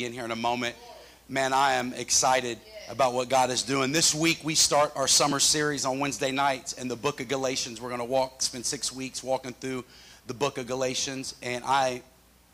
begin here in a moment. Man, I am excited about what God is doing. This week we start our summer series on Wednesday nights in the book of Galatians. We're going to walk, spend six weeks walking through the book of Galatians, and I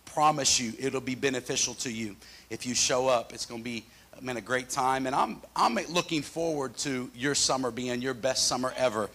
promise you it'll be beneficial to you if you show up. It's going to be man, a great time, and I'm I'm looking forward to your summer being your best summer ever.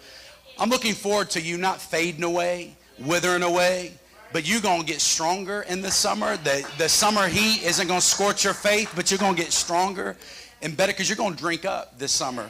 I'm looking forward to you not fading away, withering away, but you're going to get stronger in the summer. The, the summer heat isn't going to scorch your faith, but you're going to get stronger and better because you're going to drink up this summer.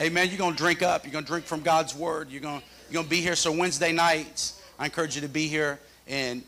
Amen. You're going to drink up. You're going to drink from God's word. You're going, you're going to be here. So Wednesday nights, I encourage you to be here. And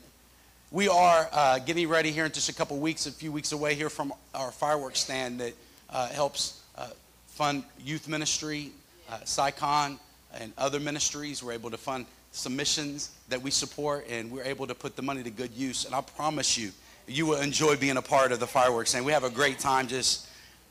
we are uh, getting ready here in just a couple weeks, a few weeks away here from our fireworks stand that uh, helps uh, fund youth ministry, uh, SciCon, and other ministries. We're able to fund some missions that we support, and we're able to put the money to good use. And I promise you, you will enjoy being a part of the fireworks. And we have a great time just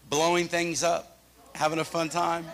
blowing things up, having a fun time.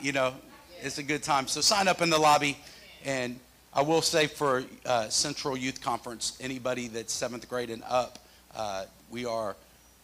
You know, it's a good time. So sign up in the lobby. And I will say for uh, Central Youth Conference, anybody that's seventh grade and up, uh, we are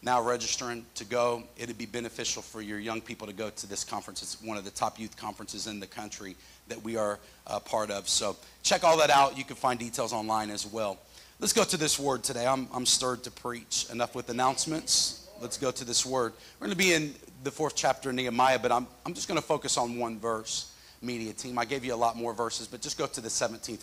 now registering to go. It'd be beneficial for your young people to go to this conference. It's one of the top youth conferences in the country that we are a part of. So check all that out. You can find details online as well. Let's go to this word today. I'm, I'm stirred to preach. Enough with announcements. Let's go to this word. We're going to be in the fourth chapter of Nehemiah, but I'm, I'm just going to focus on one verse, media team. I gave you a lot more verses, but just go to the 17th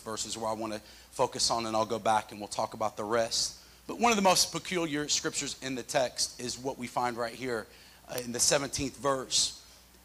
verses where I want to focus on, and I'll go back and we'll talk about the rest. But one of the most peculiar scriptures in the text is what we find right here uh, in the 17th verse.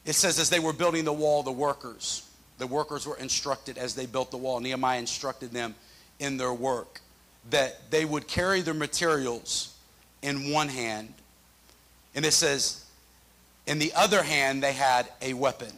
It says, As they were building the wall, the workers, the workers were instructed as they built the wall. Nehemiah instructed them in their work that they would carry their materials in one hand. And it says, in the other hand, they had a weapon.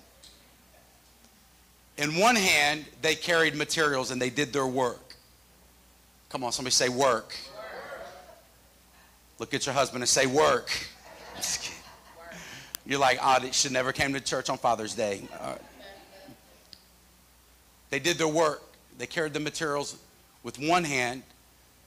In one hand, they carried materials and they did their work. Come on, somebody say work. work. Look at your husband and say work. You're like, oh, they should never came to church on Father's Day. Uh, they did their work. They carried the materials with one hand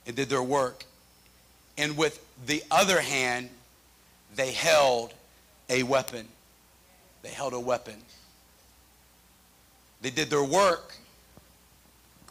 and did their work. And with the other hand, they held a weapon. They held a weapon. They did their work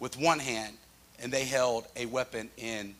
with one hand, and they held a weapon in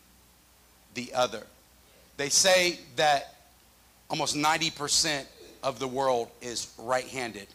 the other. They say that almost 90% of the world is right handed.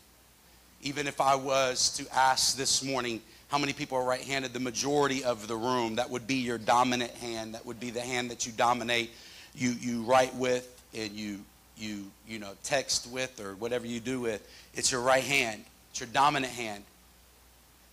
Even if I was to ask this morning, how many people are right handed? The majority of the room, that would be your dominant hand. That would be the hand that you dominate, you, you write with, and you, you, you know, text with, or whatever you do with. It's your right hand, it's your dominant hand.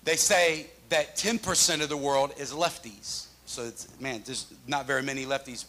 They say that 10% of the world is lefties. So, it's, man, there's not very many lefties.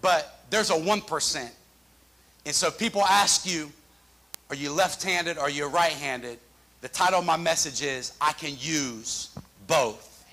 But there's a 1%. And so people ask you, are you left handed? Or are you right handed? The title of my message is I can use both.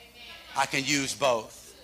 I can use both.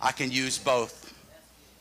I can use both.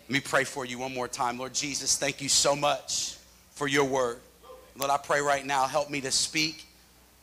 Let me pray for you one more time. Lord Jesus, thank you so much for your word. Lord, I pray right now, help me to speak,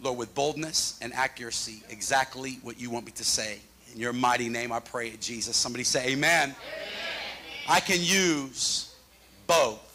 Lord, with boldness and accuracy, exactly what you want me to say. In your mighty name, I pray it, Jesus. Somebody say, Amen. amen. I can use both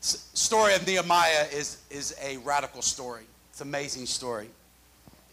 story of Nehemiah is, is a radical story. It's an amazing story.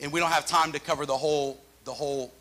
And we don't have time to cover the whole, the whole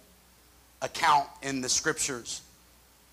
account in the scriptures.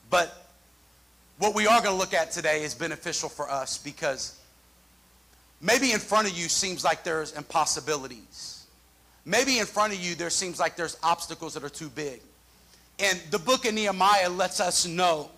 But what we are going to look at today is beneficial for us because maybe in front of you seems like there's impossibilities. Maybe in front of you there seems like there's obstacles that are too big. And the book of Nehemiah lets us know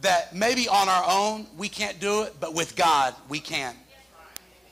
that maybe on our own we can't do it, but with God we can.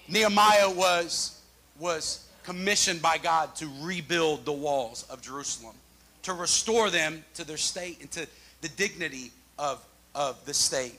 Nehemiah was, was commissioned by God to rebuild the walls of Jerusalem, to restore them to their state and to the dignity of, of the state.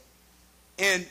And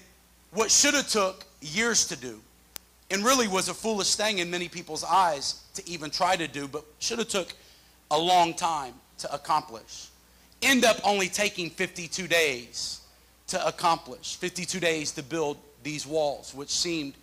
what should have took years to do, and really was a foolish thing in many people's eyes to even try to do, but should have took a long time to accomplish, end up only taking 52 days to accomplish 52 days to build these walls, which seemed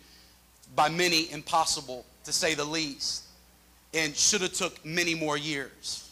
by many impossible to say the least, and should have took many more years.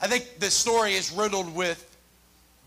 I think the story is riddled with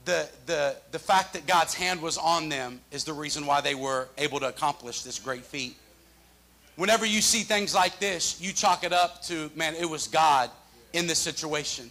the, the, the fact that God's hand was on them is the reason why they were able to accomplish this great feat. Whenever you see things like this, you chalk it up to, man, it was God in this situation.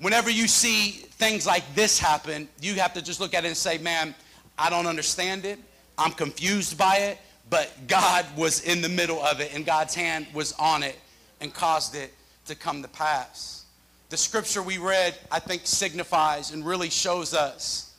Whenever you see things like this happen, you have to just look at it and say, man, I don't understand it. I'm confused by it, but God was in the middle of it and God's hand was on it and caused it to come to pass. The scripture we read, I think, signifies and really shows us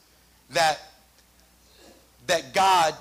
that, that God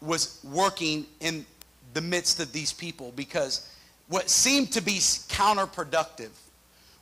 was working in the midst of these people because what seemed to be counterproductive,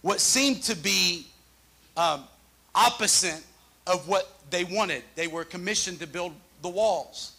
what seemed to be um, opposite of what they wanted, they were commissioned to build the walls.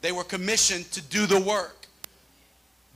They were commissioned to do the work.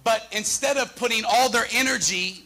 But instead of putting all their energy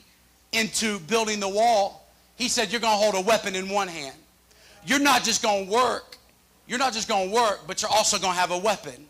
into building the wall, he said, You're going to hold a weapon in one hand. You're not just going to work. You're not just going to work, but you're also going to have a weapon.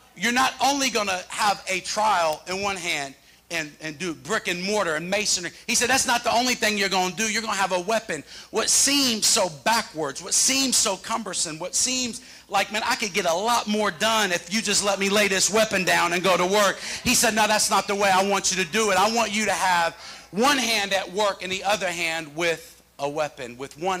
You're not only going to have a trial in one hand, and, and do brick and mortar and masonry. He said, that's not the only thing you're going to do. You're going to have a weapon. What seems so backwards, what seems so cumbersome, what seems like, man, I could get a lot more done if you just let me lay this weapon down and go to work. He said, no, that's not the way I want you to do it. I want you to have one hand at work and the other hand with a weapon. With one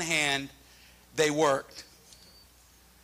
hand, they worked.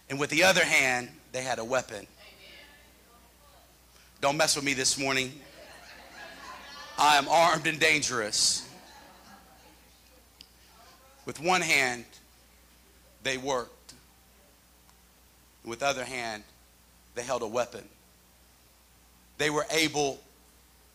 And with the other hand, they had a weapon. Don't mess with me this morning. I am armed and dangerous. With one hand, they worked. With other hand, they held a weapon. They were able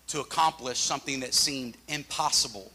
to accomplish something that seemed impossible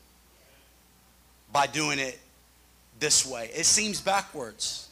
by doing it this way. It seems backwards.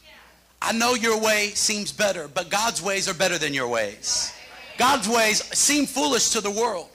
I know your way seems better, but God's ways are better than your ways. God's ways seem foolish to the world.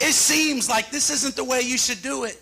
It seems like this isn't the way you should do it.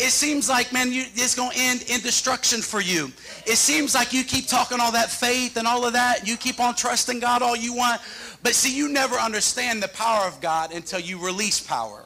It seems like, man, you, it's going to end in destruction for you. It seems like you keep talking all that faith and all of that. You keep on trusting God all you want. But see, you never understand the power of God until you release power.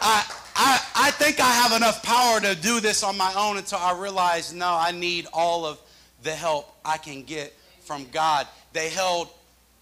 I, I, I think I have enough power to do this on my own until I realize, no, I need all of the help I can get from God. They held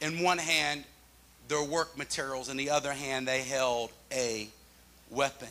in one hand their work materials. In the other hand, they held a weapon.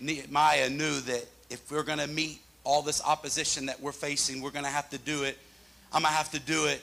Nehemiah knew that if we're going to meet all this opposition that we're facing, we're going to have to do it. I'm going to have to do it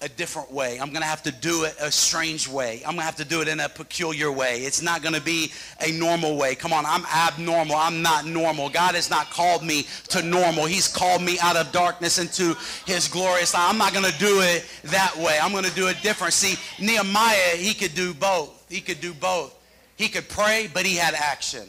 a different way. I'm going to have to do it a strange way. I'm going to have to do it in a peculiar way. It's not going to be a normal way. Come on, I'm abnormal. I'm not normal. God has not called me to normal. He's called me out of darkness into his glorious light. I'm not going to do it that way. I'm going to do it different. See, Nehemiah, he could do both. He could do both. He could pray, but he had action.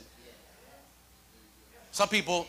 Some people,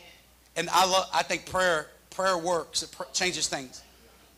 and I, love, I think prayer, prayer works. It changes things.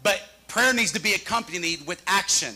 But prayer needs to be accompanied with action.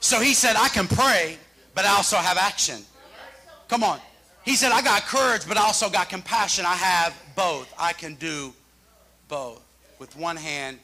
So he said, I can pray, but I also have action. Come on. He said, I got courage, but I also got compassion. I have both. I can do both. With one hand,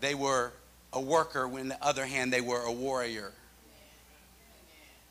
they were a worker. With the other hand, they were a warrior.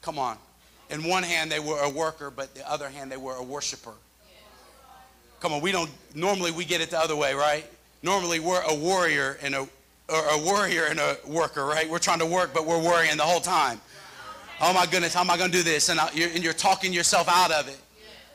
Come on. In one hand, they were a worker, but the other hand, they were a worshiper. Come on, we don't, normally we get it the other way, right? Normally we're a warrior and a a warrior and a worker, right? We're trying to work, but we're worrying the whole time. Oh my goodness, how am I going to do this? And, I, you're, and you're talking yourself out of it.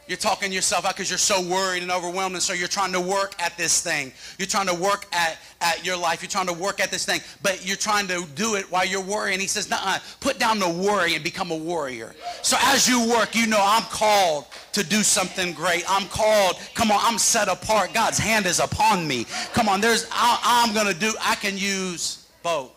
You're talking yourself out because you're so worried and overwhelmed, and so you're trying to work at this thing. You're trying to work at, at your life. You're trying to work at this thing, but you're trying to do it while you're worrying. He says, "Nuh, put down the worry and become a warrior." So as you work, you know I'm called to do something great. I'm called. Come on, I'm set apart. God's hand is upon me. Come on, there's. I, I'm gonna do. I can use both.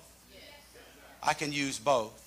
I can use both.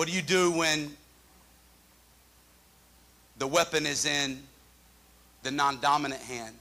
What do you do when the weapon is in the non dominant hand?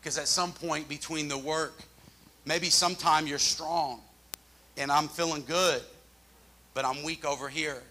Because at some point between the work, maybe sometime you're strong and I'm feeling good, but I'm weak over here.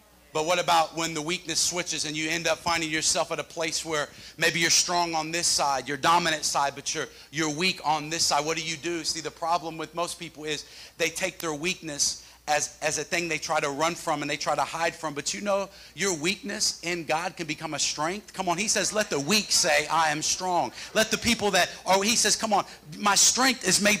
But what about when the weakness switches and you end up finding yourself at a place where maybe you're strong on this side, you're dominant side, but you're you're weak on this side? What do you do? See, the problem with most people is they take their weakness as, as a thing they try to run from and they try to hide from. But you know, your weakness in God can become a strength. Come on, he says, let the weak say, I am strong. Let the people that are, he says, come on, my strength is made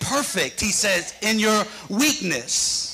perfect, he says, in your weakness.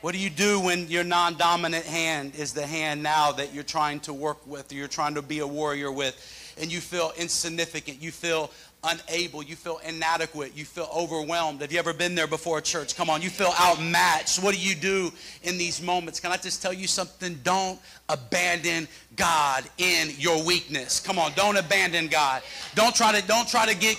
What do you do when your non dominant hand is the hand now that you're trying to work with, or you're trying to be a warrior with, and you feel insignificant? You feel unable, you feel inadequate, you feel overwhelmed. Have you ever been there before church? Come on, you feel outmatched. What do you do in these moments? Can I just tell you something? Don't abandon God in your weakness. Come on, don't abandon God. Don't try to don't try to get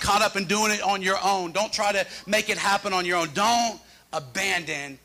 caught up in doing it on your own. Don't try to make it happen on your own. Don't abandon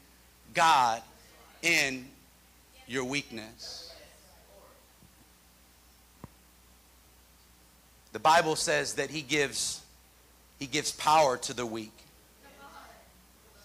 God in your weakness. The Bible says that he gives, he gives power to the weak.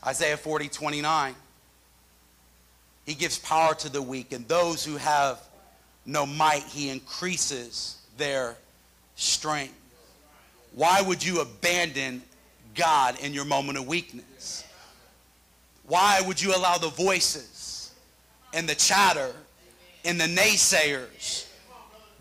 Isaiah 40, 29. He gives power to the weak, and those who have no might, he increases their strength. Why would you abandon God in your moment of weakness? Why would you allow the voices and the chatter and the naysayers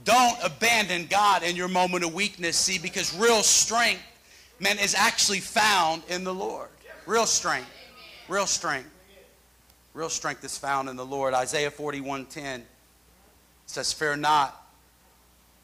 don't abandon God in your moment of weakness. See, because real strength, man, is actually found in the Lord. Real strength. Real strength. Real strength is found in the Lord. Isaiah 41:10 says, Fear not,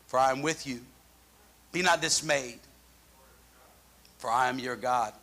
for I am with you. Be not dismayed, for I am your God.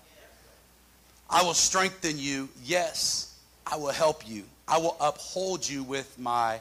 I will strengthen you. Yes, I will help you. I will uphold you with my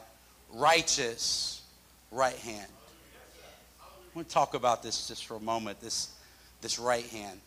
righteous right hand. I want to talk about this just for a moment. This, this right hand.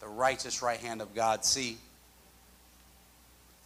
The righteous right hand of God. See,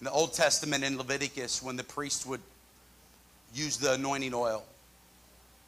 in the Old Testament in Leviticus, when the priest would use the anointing oil,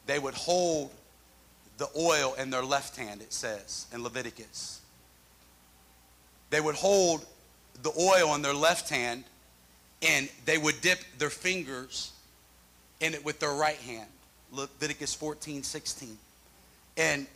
they would hold the oil in their left hand, it says in Leviticus. They would hold the oil in their left hand and they would dip their fingers in it with their right hand. Leviticus 14, 16. And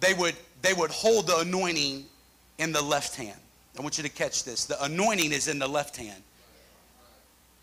they would, they would hold the anointing in the left hand. I want you to catch this. The anointing is in the left hand.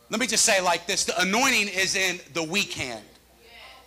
Let me just say like this the anointing is in the weak hand.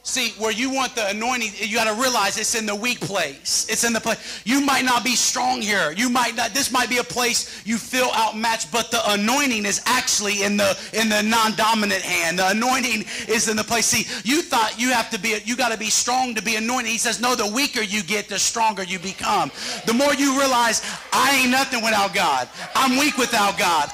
See, where you want the anointing, you got to realize it's in the weak place. It's in the place. You might not be strong here. You might not. This might be a place you feel outmatched, but the anointing is actually in the in the non-dominant hand. The anointing is in the place. See, you thought you have to be. You got to be strong to be anointed. He says, no. The weaker you get, the stronger you become. The more you realize, I ain't nothing without God. I'm weak without God.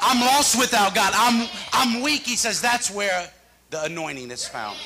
I'm lost without God. I'm I'm weak. He says that's where the anointing is found.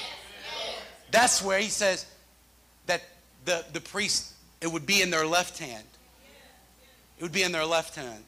That's where he says that the, the priest, it would be in their left hand. It would be in their left hand.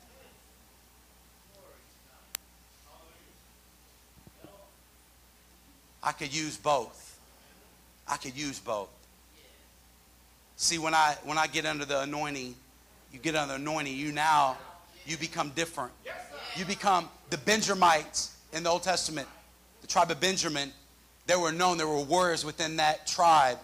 I could use both. I could use both. See, when I when I get under the anointing, you get under the anointing, you now you become different. You become the Benjamites in the Old Testament, the tribe of Benjamin they were known, there were warriors within that tribe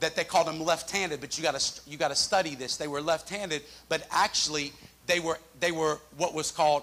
that they called them left-handed, but you got to you got to study this. They were left-handed, but actually they were they were what was called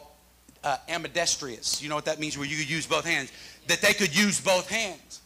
uh, ambidextrous. You know what that means? Where you could use both hands. That they could use both hands.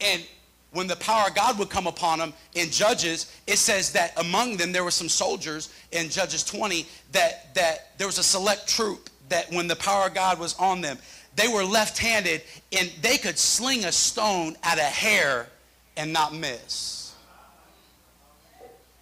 And when the power of God would come upon them in Judges, it says that among them there were some soldiers in Judges 20 that that there was a select troop that when the power of God was on them, they were left-handed and they could sling a stone at a hair and not miss.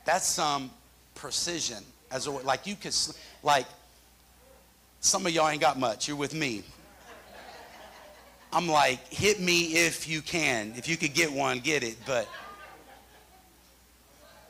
That's some precision. As a, like you could, like some of y'all ain't got much. You're with me. I'm like, hit me if you can. If you could get one, get it. But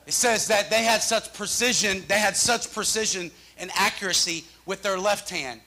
it says that they had such precision, they had such precision and accuracy with their left hand.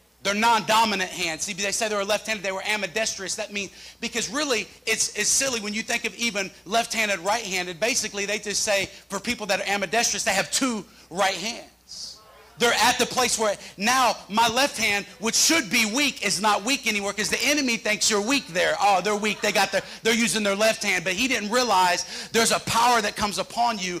They're non-dominant hands. See, they say they were left-handed, they were ambidextrous. That means, because really, it's, it's silly when you think of even left-handed, right-handed. Basically, they just say for people that are ambidextrous, they have two right hands. They're at the place where now my left hand, which should be weak, is not weak anymore because the enemy thinks you're weak there. Oh, they're weak. They got their, they're using their left hand, but he didn't realize there's a power that comes upon you.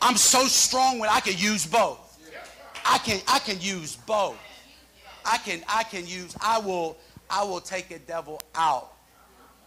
I'm so strong when I could use both. I can I can use both. I can I can use I will I will take a devil out.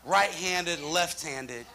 Right-handed, left-handed.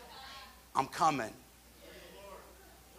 I'm coming.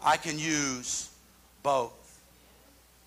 I can use both.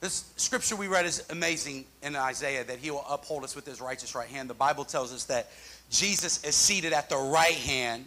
This scripture we read is amazing in Isaiah that he will uphold us with his righteous right hand. The Bible tells us that Jesus is seated at the right hand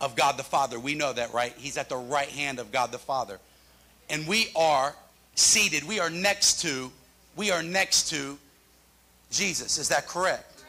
of God the Father. We know that, right? He's at the right hand of God the Father. And we are seated. We are next to, we are next to Jesus. Is that correct?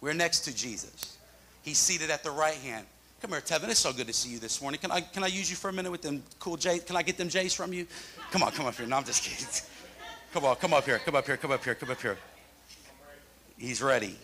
We're next to Jesus. He's seated at the right hand. Come here, Tevin. It's so good to see you this morning. Can I, can I use you for a minute with them cool J's? Can I get them J's from you? Come on, come up here. No, I'm just kidding. Come on, come up here. Come up here. Come up here. Come up here. He's ready.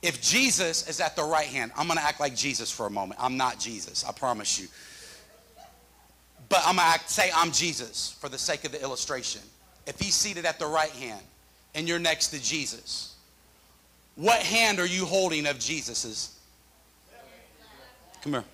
If Jesus is at the right hand, I'm going to act like Jesus for a moment. I'm not Jesus. I promise you. But I'm going to say I'm Jesus for the sake of the illustration. If he's seated at the right hand and you're next to Jesus, what hand are you holding of Jesus's? Come here.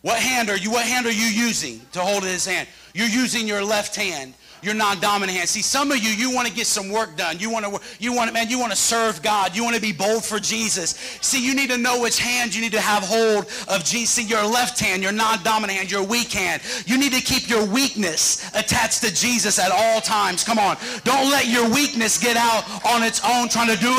What hand are you, what hand are you using to hold his hand? You're using your left hand your non-dominant hand. See, some of you, you want to get some work done. You want to, you want to, man, you want to serve God. You want to be bold for Jesus. See, you need to know which hand you need to have hold of Jesus. See, your left hand, your non-dominant hand, your weak hand. You need to keep your weakness attached to Jesus at all times. Come on. Don't let your weakness get out on its own, trying to do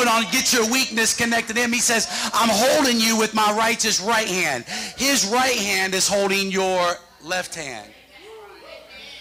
it on, get your weakness connected to him. He says, I'm holding you with my righteous right hand. His right hand is holding your left hand.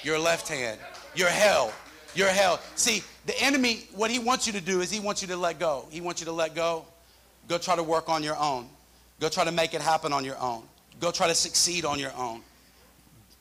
Your left hand. You're hell. You're hell. See, the enemy, what he wants you to do is he wants you to let go. He wants you to let go. Go try to work on your own. Go try to make it happen on your own. Go try to succeed on your own.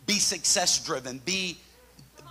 Be success driven. Be,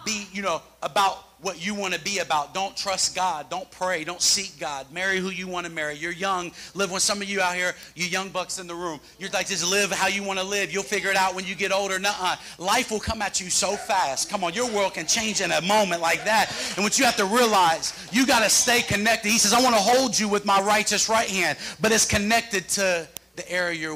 be, you know, about what you want to be about. Don't trust God. Don't pray. Don't seek God. Marry who you want to marry. You're young. Live with some of you out here, you young bucks in the room. You're like, just live how you want to live. You'll figure it out when you get older. Nuh-uh. Life will come at you so fast. Come on, your world can change in a moment like that. And what you have to realize, you got to stay connected. He says, I want to hold you with my righteous right hand, but it's connected to the area you're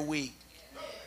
weak,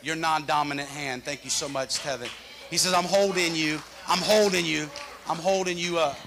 your non-dominant hand. Thank you so much, Kevin. He says, I'm holding you. I'm holding you. I'm holding you up.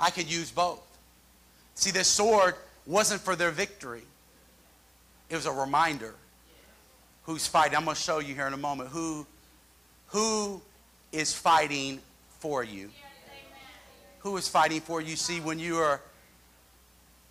I could use both. See, this sword wasn't for their victory. It was a reminder who's fighting. I'm going to show you here in a moment who, who is fighting for you. Who is fighting for you? See, when you are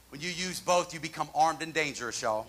when you use both, you become armed and dangerous, y'all.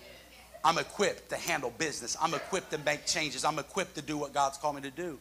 I'm equipped to handle business. I'm equipped to make changes. I'm equipped to do what God's called me to do.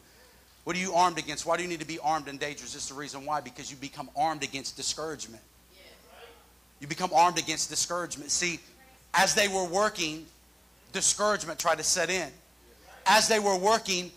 What are you armed against? Why do you need to be armed and dangerous? This is the reason why. Because you become armed against discouragement. You become armed against discouragement. See, as they were working, discouragement tried to set in. As they were working,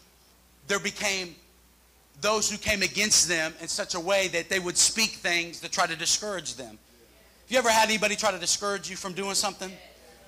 there became those who came against them in such a way that they would speak things to try to discourage them. Have you ever had anybody try to discourage you from doing something?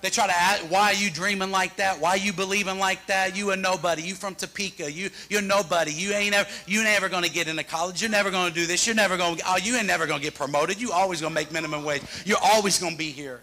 They try to ask, why are you dreaming like that? Why are you believing like that? You a nobody. You from Topeka. You, you're nobody. You ain't ever, you never going to get into college. You're never going to do this. You're never going to, oh, you ain't never going to get promoted. You always going to make minimum wage. You're always going to be here.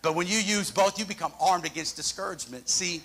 But when you use both, you become armed against discouragement. See,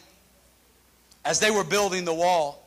as they were building the wall,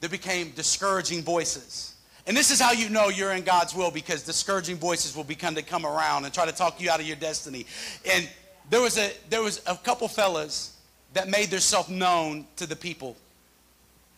there became discouraging voices. And this is how you know you're in God's will because discouraging voices will begin to come around and try to talk you out of your destiny. And there was a there was a couple fellas that made themselves known to the people.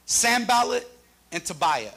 Sanballat and Tobiah.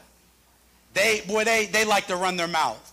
They boy they they like to run their mouth.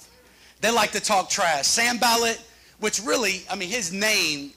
They like to talk trash. Sanballat, which really, I mean, his name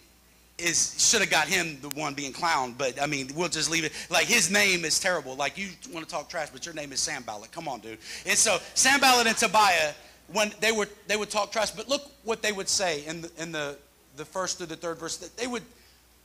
is should have got him the one being clowned, but I mean, we'll just leave it. Like his name is terrible. Like you want to talk trash, but your name is Sanballat. Come on, dude. And so Sanballat and Tobiah, when they were they would talk trash, but look what they would say in the in the the first through the third verse. They would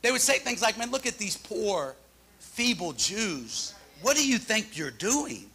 they would say things like, "Man, look at these poor, feeble Jews. What do you think you're doing?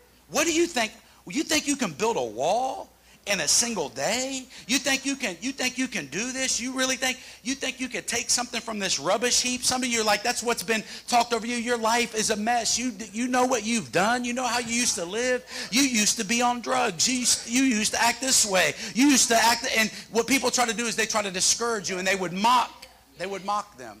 What do you think? You think you can build a wall?" In a single day? You think you can you think you can do this? You really think you think you could take something from this rubbish heap? Some of you are like that's what's been talked over you. Your life is a mess. You you know what you've done. You know how you used to live. You used to be on drugs. You used, you used to act this way. You used to act and what people try to do is they try to discourage you and they would mock they would mock them.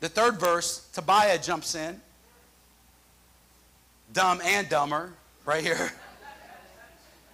The third verse, Tobiah jumps in Dumb and Dumber, right here.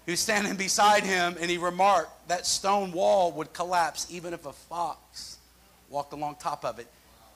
He was standing beside him and he remarked that stone wall would collapse even if a fox walked along top of it.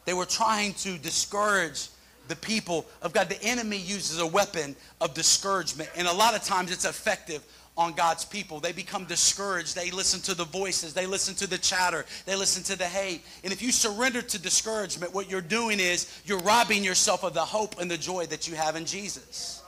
They were trying to discourage the people of God. The enemy uses a weapon of discouragement, and a lot of times it's effective on God's people. They become discouraged. They listen to the voices. They listen to the chatter. They listen to the hate. And if you surrender to discouragement, what you're doing is you're robbing yourself of the hope and the joy that you have in Jesus.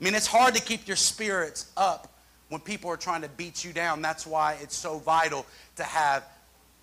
I mean, it's hard to keep your spirits up when people are trying to beat you down. That's why it's so vital to have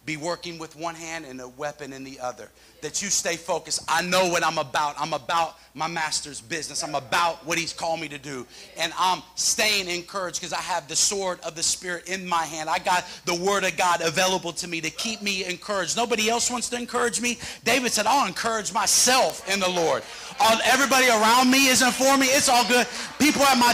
be working with one hand and a weapon in the other. That you stay focused. I know what I'm about. I'm about my master's business. I'm about what he's called me to do. And I'm staying encouraged because I have the sword of the Spirit in my hand. I got the word of God available to me to keep me encouraged. Nobody else wants to encourage me. David said, I'll encourage myself in the Lord. All, everybody around me isn't for me. It's all good. People at my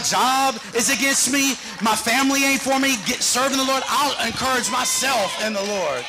job is against me. My family ain't for me. Get serving the Lord. I'll encourage myself in the Lord.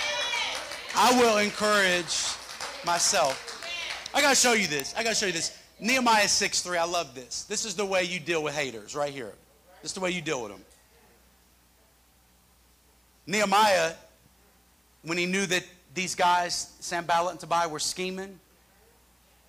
I will encourage myself. I got to show you this. I got to show you this. Nehemiah 6 3. I love this. This is the way you deal with haters right here. This is the way you deal with them. Nehemiah, when he knew that these guys, Sanballat and Tobiah, were scheming,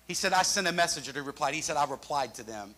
he said, I sent a messenger to reply. He said, I replied to them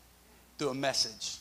through a message.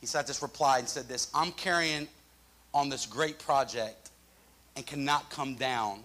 He said, I just replied and said this I'm carrying on this great project and cannot come down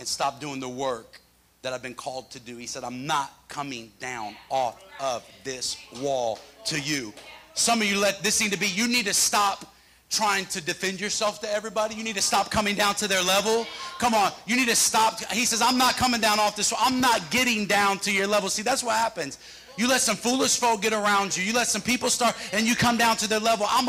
and stop doing the work that I've been called to do. He said, I'm not coming down off of this wall to you. Some of you let this seem to be, you need to stop trying to defend yourself to everybody. You need to stop coming down to their level. Come on. You need to stop. He says, I'm not coming down off this. I'm not getting down to your level. See, that's what happens. You let some foolish folk get around you. You let some people start and you come down to their level. I'm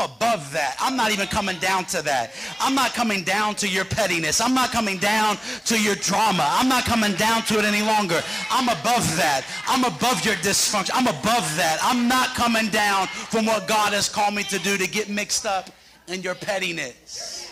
above that. I'm not even coming down to that. I'm not coming down to your pettiness. I'm not coming down to your drama. I'm not coming down to it any longer. I'm above that. I'm above your dysfunction. I'm above that. I'm not coming down from what God has called me to do to get mixed up in your pettiness.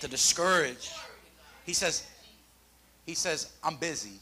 To discourage. He says, he says, I'm busy.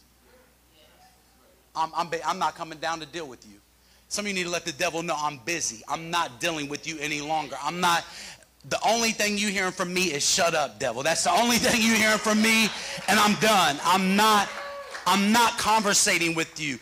I'm, I'm, I'm not coming down to deal with you. Some of you need to let the devil know I'm busy. I'm not dealing with you any longer. I'm not, the only thing you hearing from me is shut up, devil. That's the only thing you hearing from me, and I'm done. I'm not, I'm not conversating with you.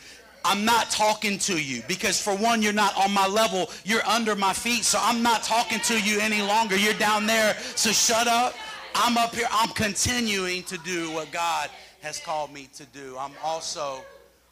I'm not talking to you because for one, you're not on my level. You're under my feet. So I'm not talking to you any longer. You're down there. So shut up. I'm up here. I'm continuing to do what God has called me to do. I'm also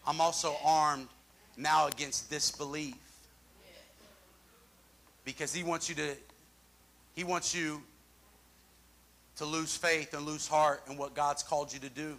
I'm also armed now against disbelief. Because he wants you to he wants you to lose faith and lose heart in what God's called you to do.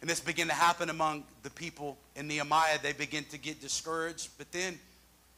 And this began to happen among the people in Nehemiah. They begin to get discouraged, but then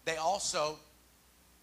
they also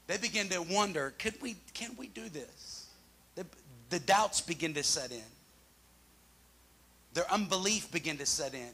they begin to wonder, can we can we do this? The, the doubts begin to set in. Their unbelief begin to set in.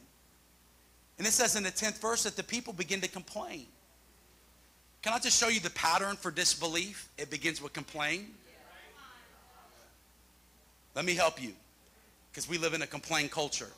And it says in the 10th verse that the people begin to complain. Can I just show you the pattern for disbelief? It begins with complain. Let me help you because we live in a complain culture.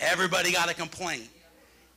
Everybody got a complaint.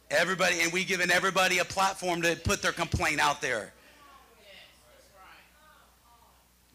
Everybody, and we giving everybody a platform to put their complaint out there.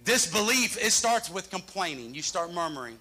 Disbelief, it starts with complaining. You start murmuring.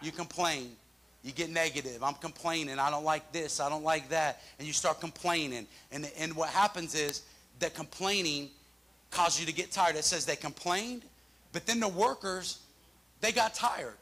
You complain. You get negative. I'm complaining. I don't like this. I don't like that. And you start complaining. And, and what happens is that complaining causes you to get tired. It says they complained, but then the workers, they got tired.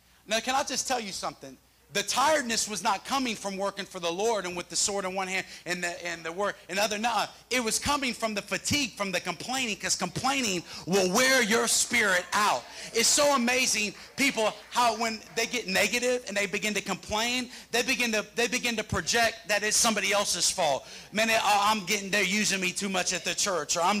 Now, can I just tell you something? The tiredness was not coming from working for the Lord and with the sword in one hand and the and the word and other no it was coming from the fatigue from the complaining because complaining will wear your spirit out. It's so amazing people how when they get negative and they begin to complain they begin to they begin to project that it's somebody else's fault. Man oh, I'm getting they're using me too much at the church or I'm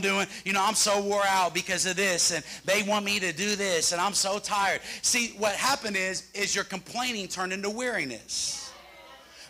doing you know I'm so wore out because of this and they want me to do this and I'm so tired. See what happened is is your complaining turned into weariness.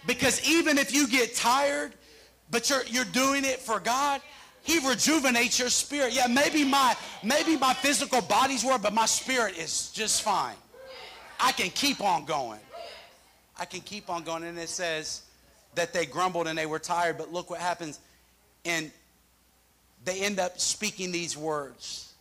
Because even if you get tired, but you're, you're doing it for God, he rejuvenates your spirit. Yeah, maybe my maybe my physical body's wore, but my spirit is just fine. I can keep on going. I can keep on going. And it says, that they grumbled and they were tired. But look what happens. And they end up speaking these words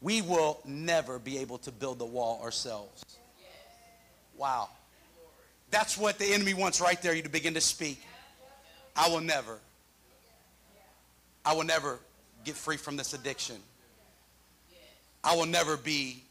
We will never be able to build the wall ourselves. Wow. That's what the enemy wants right there, you to begin to speak. I will never. I will never get free from this addiction. I will never be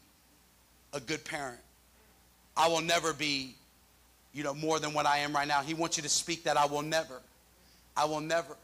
a good parent. I will never be, you know, more than what I am right now. He wants you to speak that I will never. I will never.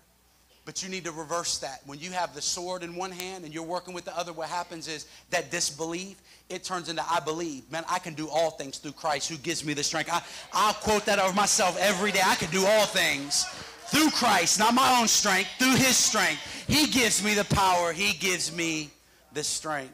But you need to reverse that. When you have the sword in one hand and you're working with the other, what happens is that disbelief, it turns into I believe. Man, I can do all things through Christ who gives me the strength. I, I'll quote that over myself every day. I can do all things through Christ, not my own strength, through his strength. He gives me the power. He gives me the strength.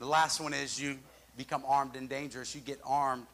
The last one is you become armed and dangerous. You get armed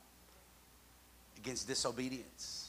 against disobedience.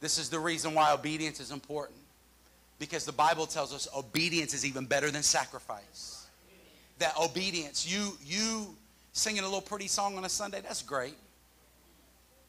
This is the reason why obedience is important. Because the Bible tells us obedience is even better than sacrifice. That obedience, you you singing a little pretty song on a Sunday, that's great.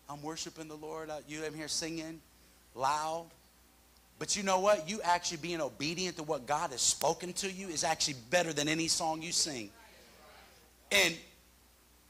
I'm worshiping the Lord. Uh, you am here singing loud. But you know what? You actually being obedient to what God has spoken to you is actually better than any song you sing. And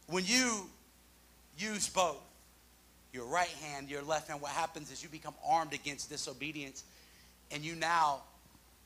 when you use both, your right hand, your left hand, what happens is you become armed against disobedience and you now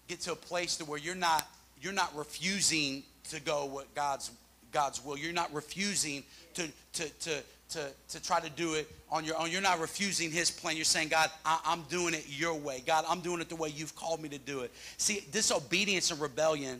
get to a place to where you're not you're not refusing to go what God's God's will. You're not refusing to to to to, to try to do it on your own. You're not refusing his plan. You're saying, God, I, I'm doing it your way. God, I'm doing it the way you've called me to do it. See, disobedience and rebellion,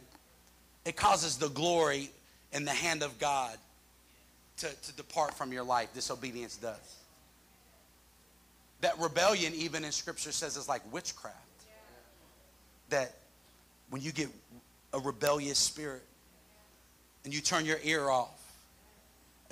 it causes the glory and the hand of God to, to depart from your life. Disobedience does. That rebellion, even in scripture, says is like witchcraft. That when you get a rebellious spirit and you turn your ear off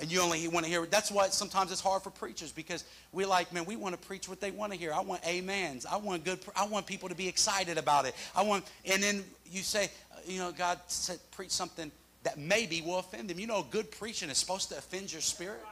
and you only want to hear that's why sometimes it's hard for preachers because we like man we want to preach what they want to hear. I want amens. I want good i want people to be excited about it. I want and then you say uh, you know god said preach something that maybe will offend them. You know good preaching is supposed to offend your spirit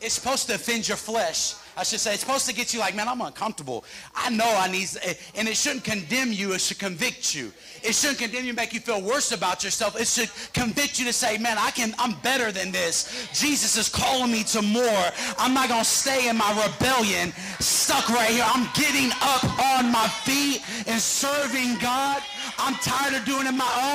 it's supposed to offend your flesh. I should say, it's supposed to get you like, man, I'm uncomfortable. I know I need, eh, and it shouldn't condemn you, it should convict you. It shouldn't condemn you, make you feel worse about yourself. It should convict you to say, man, I can, I'm better than this. Jesus is calling me to more. I'm not going to stay in my rebellion, stuck right here. I'm getting up on my feet and serving God. I'm tired of doing it my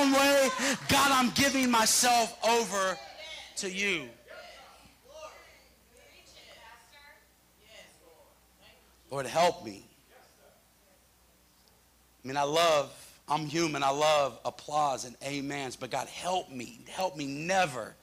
own way. God, I'm giving myself over to you. Lord, help me. I mean, I love, I'm human. I love applause and amens, but God, help me. Help me never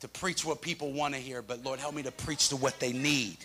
to preach what people want to hear, but Lord, help me to preach to what they need.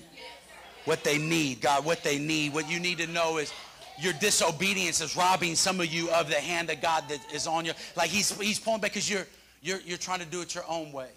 What they need, God, what they need. What you need to know is your disobedience is robbing some of you of the hand of God that is on you. Like he's, he's pulling back because you're, you're, you're trying to do it your own way.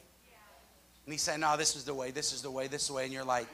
And he's saying, no, this is the way, this is the way, this way. And you're like,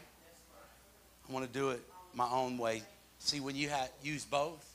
I want to do it my own way. See, when you use both,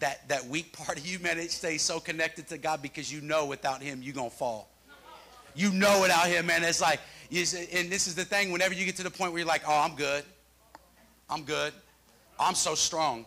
that, that weak part of you, man, it stays so connected to God because you know without him, you're going to fall. You know without him, man. It's like, and this is the thing, whenever you get to the point where you're like, oh, I'm good. I'm good. I'm so strong.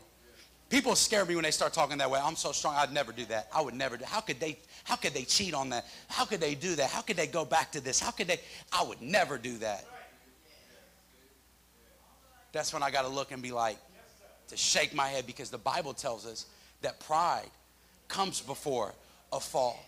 People scare me when they start talking that way. I'm so strong. I'd never do that. I would never do. How could they? How could they cheat on that? How could they do that? How could they go back to this? How could they? I would never do that that's when I got to look and be like, to shake my head because the Bible tells us that pride comes before a fall.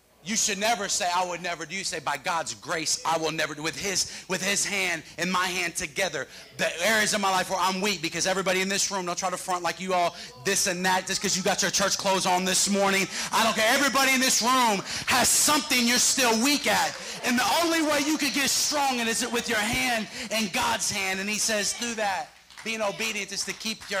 You should never say, I would never do. You say, by God's grace, I will never do. With his, with his hand and my hand together. The areas of my life where I'm weak, because everybody in this room, don't try to front like you all this and that just because you got your church clothes on this morning. I don't care. Everybody in this room has something you're still weak at. And the only way you could get strong in is it with your hand and God's hand. And he says, through that, being obedient is to keep your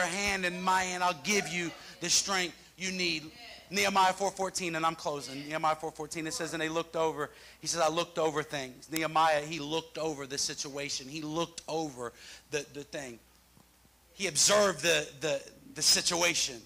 hand in my hand. I'll give you the strength you need. Nehemiah 4.14, and I'm closing. Nehemiah 4.14, it says, and they looked over. He says, I looked over things. Nehemiah, he looked over the situation. He looked over the, the thing. He observed the, the, the situation.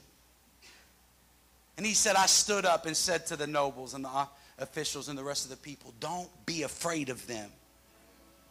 And he said, I stood up and said to the nobles and the officials and the rest of the people, don't be afraid of them.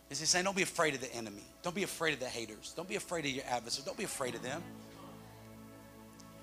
Is he saying, don't be afraid of the enemy. Don't be afraid of the haters. Don't be afraid of your adversary. Don't be afraid of them.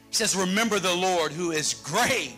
He says, remember the Lord who is great.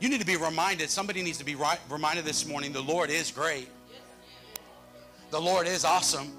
You need to be reminded. Somebody needs to be right, reminded this morning the Lord is great. The Lord is awesome.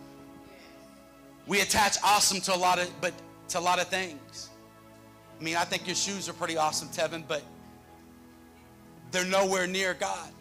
We attach awesome to a lot of, but to a lot of things. I mean, I think your shoes are pretty awesome, Tevin, but they're nowhere near God.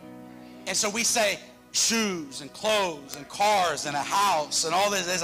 And so we say shoes and clothes and cars and a house and all this. Is,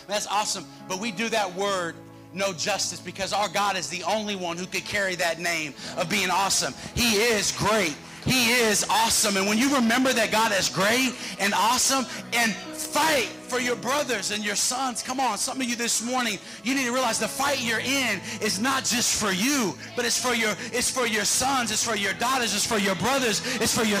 that's awesome. But we do that word no justice because our God is the only one who could carry that name of being awesome. He is great. He is awesome. And when you remember that God is great and awesome and fight for your brothers and your sons. Come on, some of you this morning, you need to realize the fight you're in is not just for you, but it's for your it's for your sons, it's for your daughters, it's for your brothers, it's for your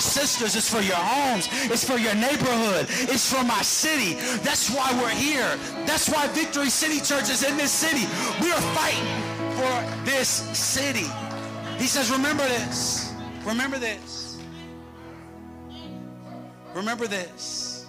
sisters, it's for your homes, it's for your neighborhood, it's for my city. That's why we're here. That's why Victory City Church is in this city. We are fighting for this city. He says, remember this. Remember this. Remember this.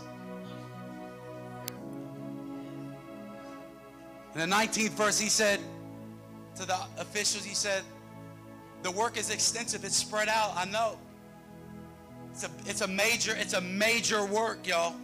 In the 19th verse, he said to the officials, he said, the work is extensive. It's spread out. I know. It's a, it's a major, it's a major work, y'all.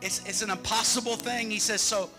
It's, it's an impossible thing. He says, so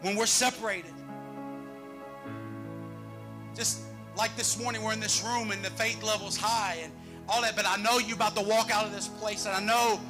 when we're separated, just like this morning, we're in this room and the faith level's high and all that, but I know you're about to walk out of this place and I know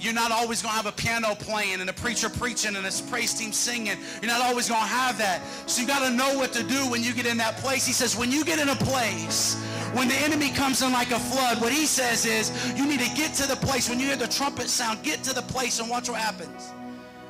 you're not always going to have a piano playing and a preacher preaching and a praise team singing. You're not always going to have that. So you got to know what to do when you get in that place. He says, when you get in a place, when the enemy comes in like a flood, what he says is, you need to get to the place. When you hear the trumpet sound, get to the place and watch what happens.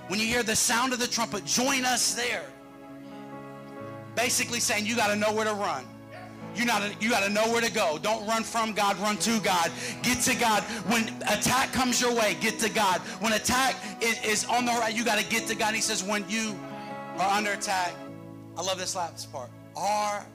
When you hear the sound of the trumpet, join us there. Basically saying, you got to know where to run. You gotta, you gotta know where to go. Don't run from God, run to God. Get to God. When attack comes your way, get to God. When attack is, is on the right, you gotta get to God. He says, when you are under attack, I love this last part. Our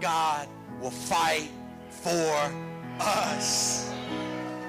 God will fight for us.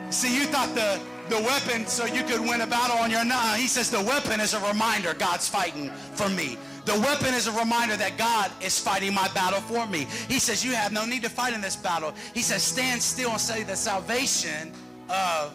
See, you thought the, the weapon so you could win a battle on your own. He says the weapon is a reminder God's fighting for me. The weapon is a reminder that God is fighting my battle for me. He says, you have no need to fight in this battle. He says, stand still and say the salvation of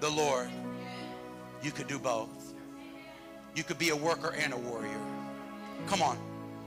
the Lord. You could do both. You could be a worker and a warrior. Come on.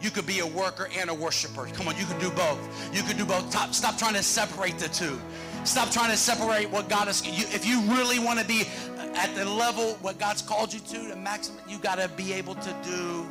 You could be a worker and a worshiper. Come on, you could do both. You could do both. Stop, stop trying to separate the two. Stop trying to separate what God is. You, if you really want to be at the level what God's called you to, the maximum, you got to be able to do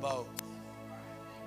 both.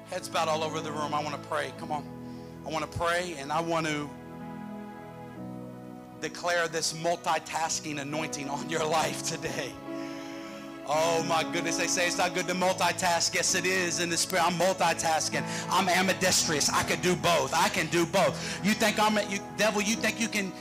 Heads bowed all over the room. I want to pray. Come on. I want to pray and I want to declare this multitasking anointing on your life today. Oh my goodness, they say it's not good to multitask. Yes, it is in the spirit. I'm multitasking. I'm ambidextrous. I can do both. I can do both. You think I'm a you, devil, you think you can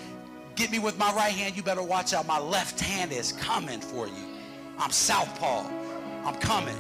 get me with my right hand? You better watch out. My left hand is coming for you. I'm southpaw. I'm coming.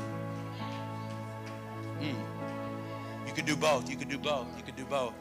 You could do both. You could do both. You could do both.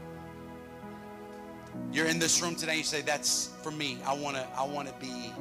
You're in this room today. You say, "That's for me. I want to. I want to be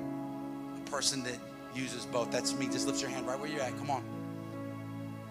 a person that uses both. That's me. Just lift your hand right where you're at. Come on.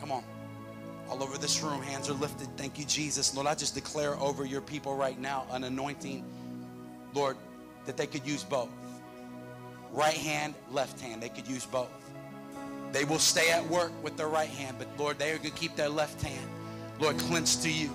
Come on. All over this room, hands are lifted. Thank you, Jesus. Lord, I just declare over your people right now an anointing, Lord, that they could use both. Right hand, left hand. They could use both. They will stay at work with their right hand, but Lord, they are going to keep their left hand, Lord, clenched to you.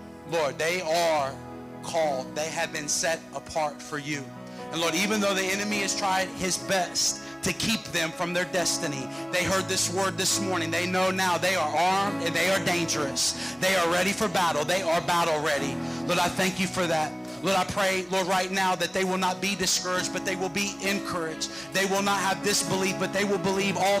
Lord, they are called. They have been set apart for you. And Lord, even though the enemy has tried his best to keep them from their destiny. They heard this word this morning. They know now they are armed and they are dangerous. They are ready for battle. They are battle ready. Lord, I thank you for that. Lord, I pray, Lord, right now that they will not be discouraged, but they will be encouraged. They will not have disbelief, but they will believe all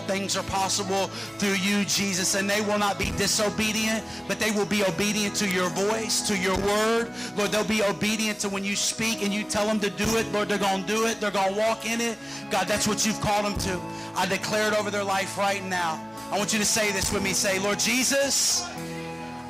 things are possible through you, Jesus. And they will not be disobedient, but they will be obedient to your voice, to your word. Lord, they'll be obedient to when you speak and you tell them to do it. Lord, they're going to do it. They're going to walk in it. God, that's what you've called them to. I declare it over their life right now. I want you to say this with me. Say, Lord Jesus,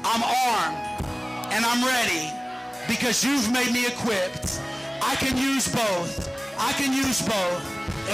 I'm armed and I'm ready because you've made me equipped. I can use both. I can use both.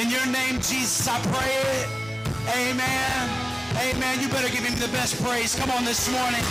In your name, Jesus, I pray it. Amen. Amen. You better give him the best praise. Come on this morning.